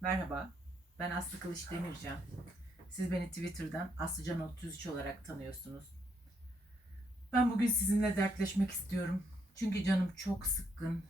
Merhaba, ben Aslı Kılıç Demircan. Siz beni Twitter'dan Aslıcan33 olarak tanıyorsunuz. Ben bugün sizinle dertleşmek istiyorum. Çünkü canım çok sıkkın.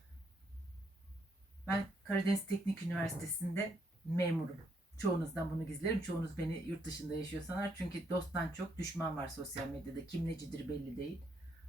Ben Karadeniz Teknik Üniversitesi'nde memurum. Çoğunuzdan bunu gizlerim. Çoğunuz beni yurt dışında yaşıyor sanar. Çünkü dosttan çok düşman var sosyal medyada. Kim necidir belli değil.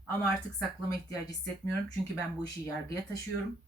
Ama artık saklama ihtiyacı hissetmiyorum. Çünkü ben bu işi yargıya taşıyorum.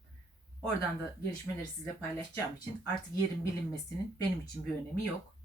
Oradan da gelişmeleri sizle paylaşacağım için artık yerin bilinmesinin benim için bir önemi yok.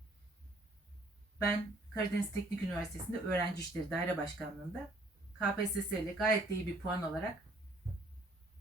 Ben Karadeniz Teknik Üniversitesi'nde Öğrenci İşleri Daire Başkanlığı'nda KPSS ile gayet de iyi bir puan alarak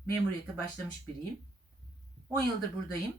memuriyete başlamış biriyim. 10 yıldır buradayım.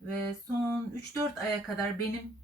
Ve son 3-4 aya kadar benim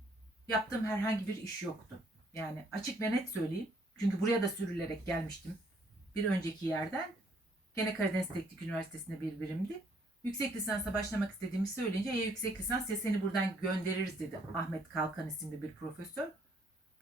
yaptığım herhangi bir iş yoktu. Yani açık ve net söyleyeyim. Çünkü buraya da sürülerek gelmiştim. Bir önceki yerden. Gene Karadeniz Teknik Üniversitesi'nde bir birimdi. Yüksek lisansa başlamak istediğimi söyleyince ya yüksek lisans ya seni buradan göndeririz dedi Ahmet Kalkan isimli bir profesör.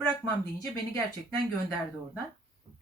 Bırakmam deyince beni gerçekten gönderdi oradan.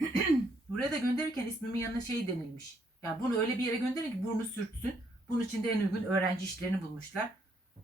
Buraya da gönderirken ismimin yanına şey denilmiş. Ya bunu öyle bir yere gönderin ki burnu sürtsün. Bunun için de en uygun öğrenci işlerini bulmuşlar.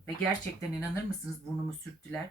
Ve gerçekten inanır mısınız burnumu sürttüler.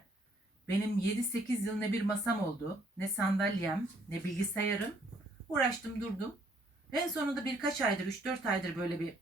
Benim 7-8 yıl ne bir masam oldu, ne sandalyem, ne bilgisayarım. Uğraştım durdum. En sonunda birkaç aydır, 3-4 aydır böyle bir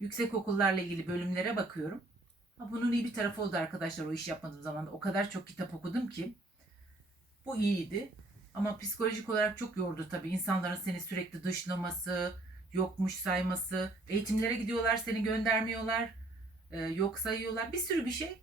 yüksek okullarla ilgili bölümlere bakıyorum. Ha, bunun iyi bir tarafı oldu arkadaşlar o iş yapmadığım zaman. O kadar çok kitap okudum ki. Bu iyiydi. Ama psikolojik olarak çok yordu tabii. İnsanların seni sürekli dışlaması, yokmuş sayması. Eğitimlere gidiyorlar, seni göndermiyorlar. e, yok sayıyorlar. Bir sürü bir şey.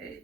E,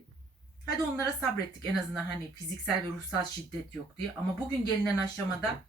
hadi onlara sabrettik en azından hani fiziksel ve ruhsal şiddet yok diye. Ama bugün gelinen aşamada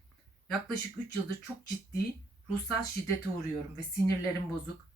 yaklaşık 3 yıldır çok ciddi ruhsal şiddete uğruyorum ve sinirlerim bozuk.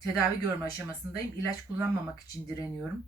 Tedavi görme aşamasındayım. İlaç kullanmamak için direniyorum.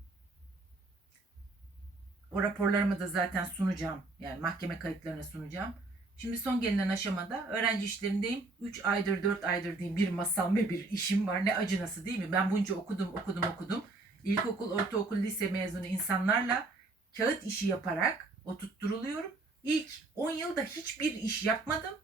O raporlarımı da zaten sunacağım. Yani mahkeme kayıtlarına sunacağım. Şimdi son gelinen aşamada öğrenci işlerindeyim. 3 aydır 4 aydır diyeyim bir masam ve bir işim var. Ne acınası değil mi? Ben bunca okudum okudum okudum. İlkokul, ortaokul, lise mezunu insanlarla kağıt işi yaparak oturtturuluyorum. İlk 10 yılda hiçbir iş yapmadım.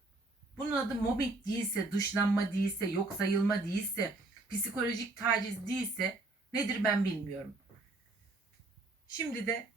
Bunun adı mobbing değilse, dışlanma değilse, yok sayılma değilse, psikolojik taciz değilse nedir ben bilmiyorum. Şimdi de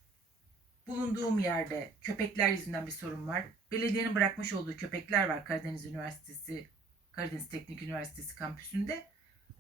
bulunduğum yerde köpekler yüzünden bir sorun var. Belediyenin bırakmış olduğu köpekler var Karadeniz Üniversitesi, Karadeniz Teknik Üniversitesi kampüsünde.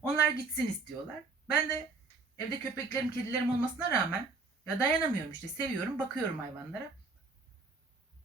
Onlar gitsin istiyorlar. Ben de evde köpeklerim, kedilerim olmasına rağmen ya dayanamıyorum işte seviyorum, bakıyorum hayvanlara.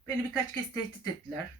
Beni birkaç kez tehdit ettiler.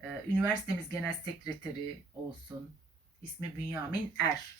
Ee, üniversitemiz genel sekreteri olsun. İsmi Bünyamin Er.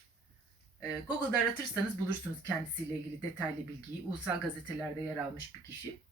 Ee, Google'da aratırsanız bulursunuz kendisiyle ilgili detaylı bilgiyi. Ulusal gazetelerde yer almış bir kişi.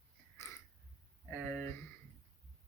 Ee,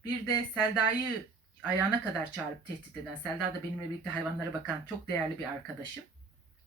bir de Selda'yı ayağına kadar çağırıp tehdit eden, Selda da benimle birlikte hayvanlara bakan çok değerli bir arkadaşım.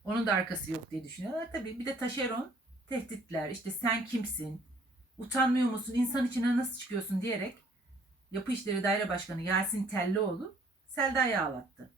Onun da arkası yok diye düşünüyorlar. Tabii bir de taşeron tehditler, işte sen kimsin, utanmıyor musun, insan içine nasıl çıkıyorsun diyerek Yapı İşleri Daire Başkanı Yasin Tellioğlu Selda'yı ağlattı.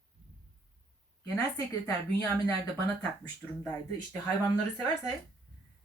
Genel Sekreter Bünyamin Er de bana takmış durumdaydı. İşte hayvanları severse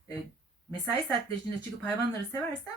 e, mesai saatleri içinde çıkıp hayvanları seversem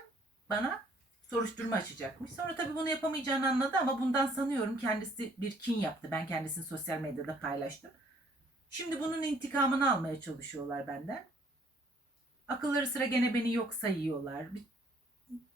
bana soruşturma açacakmış. Sonra tabii bunu yapamayacağını anladı ama bundan sanıyorum kendisi bir kin yaptı. Ben kendisini sosyal medyada paylaştım. Şimdi bunun intikamını almaya çalışıyorlar benden. Akılları sıra gene beni yok sayıyorlar.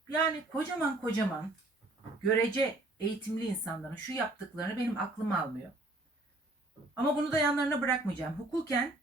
Yani kocaman kocaman görece eğitimli insanların şu yaptıklarını benim aklım almıyor. Ama bunu da yanlarına bırakmayacağım. Hukuken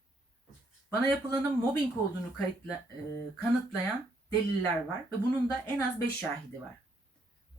bana yapılanın mobbing olduğunu kayıtla, e, kanıtlayan deliller var ve bunun da en az 5 şahidi var.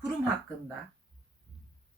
Kurum hakkında,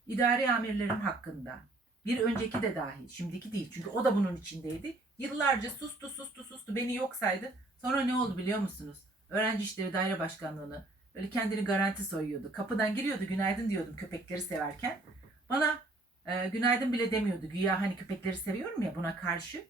idari amirlerim hakkında, bir önceki de dahil, şimdiki değil çünkü o da bunun içindeydi. Yıllarca sustu sustu sustu beni yok saydı. Sonra ne oldu biliyor musunuz? Öğrenci İşleri Daire Başkanlığı'nı böyle kendini garanti soyuyordu. Kapıdan giriyordu günaydın diyordum köpekleri severken. Bana e, günaydın bile demiyordu. Güya hani köpekleri seviyorum ya buna karşı.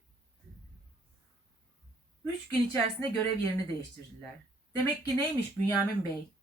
Üç gün içerisinde görev yerini değiştirdiler. Demek ki neymiş Bünyamin Bey?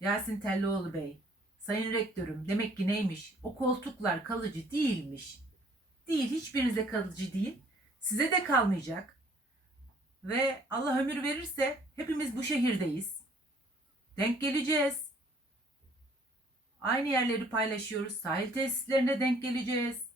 Yasin Tellioğlu Bey. Sayın Rektörüm demek ki neymiş? O koltuklar kalıcı değilmiş. Değil hiçbirinize kalıcı değil. Size de kalmayacak. Ve Allah ömür verirse hepimiz bu şehirdeyiz. Denk geleceğiz. Aynı yerleri paylaşıyoruz. Sahil tesislerine denk geleceğiz.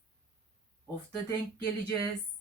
Ofta denk geleceğiz.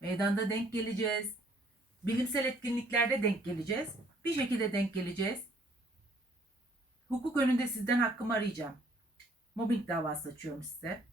Meydanda denk geleceğiz. Bilimsel etkinliklerde denk geleceğiz. Bir şekilde denk geleceğiz. Hukuk önünde sizden hakkımı arayacağım. Mobbing davası açıyorum size.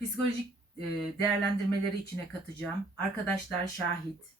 Psikolojik e, değerlendirmeleri içine katacağım. Arkadaşlar şahit.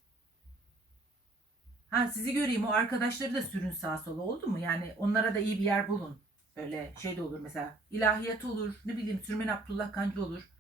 Ha sizi göreyim o arkadaşları da sürün sağa sola oldu mu? Yani onlara da iyi bir yer bulun. Böyle şey de olur mesela ilahiyat olur ne bileyim Sürmen Abdullah Kancı olur.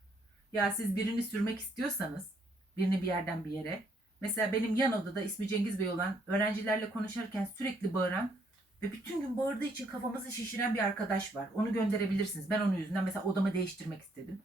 Ya siz birini sürmek istiyorsanız birini bir yerden bir yere. Mesela benim yan odada ismi Cengiz Bey olan öğrencilerle konuşurken sürekli bağıran ve bütün gün bağırdığı için kafamızı şişiren bir arkadaş var. Onu gönderebilirsiniz. Ben onun yüzünden mesela odamı değiştirmek istedim.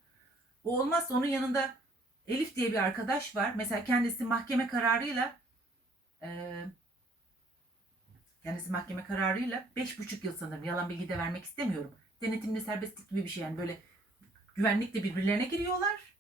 O olmazsa onun yanında Elif diye bir arkadaş var. Mesela kendisi mahkeme kararıyla eee kendisi mahkeme kararıyla beş buçuk yıl sanırım yalan bilgi de vermek istemiyorum. Denetimli serbestlik gibi bir şey yani böyle güvenlikle birbirlerine giriyorlar.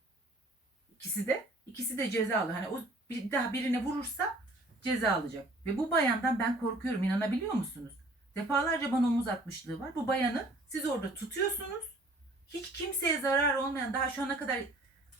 İkisi de ikisi de cezalı. Hani o bir daha birine vurursa ceza alacak. Ve bu bayandan ben korkuyorum inanabiliyor musunuz? Defalarca bana omuz atmışlığı var. Bu bayanı siz orada tutuyorsunuz. Hiç kimseye zarar olmayan daha şu ana kadar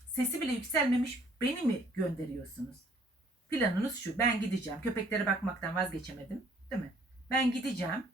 sesi bile yükselmemiş beni mi gönderiyorsunuz? Planınız şu ben gideceğim. Köpeklere bakmaktan vazgeçemedim. Değil mi? Ben gideceğim.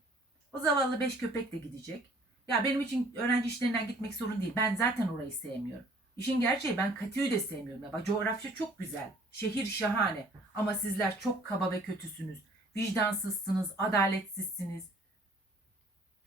O zavallı beş köpek de gidecek. Ya benim için öğrenci işlerinden gitmek sorun değil. Ben zaten orayı sevmiyorum. İşin gerçeği ben Katü'yü de sevmiyorum. Ya bak coğrafya çok güzel. Şehir şahane. Ama sizler çok kaba ve kötüsünüz. Vicdansızsınız, adaletsizsiniz.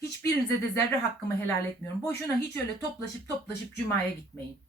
Hiçbirinize de zerre hakkımı helal etmiyorum. Boşuna hiç öyle toplaşıp toplaşıp cumaya gitmeyin.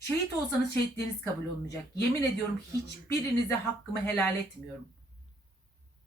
Şehit olsanız şehitliğiniz kabul olmayacak. Yemin ediyorum hiçbirinize hakkımı helal etmiyorum.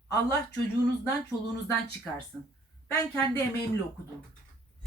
Allah çocuğunuzdan, çoluğunuzdan çıkarsın. Ben kendi emeğimle okudum.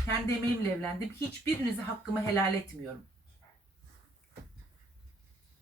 Kendi emeğimle evlendim. Hiçbirinize hakkımı helal etmiyorum.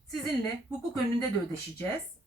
Sizinle hukuk önünde de ödeşeceğiz.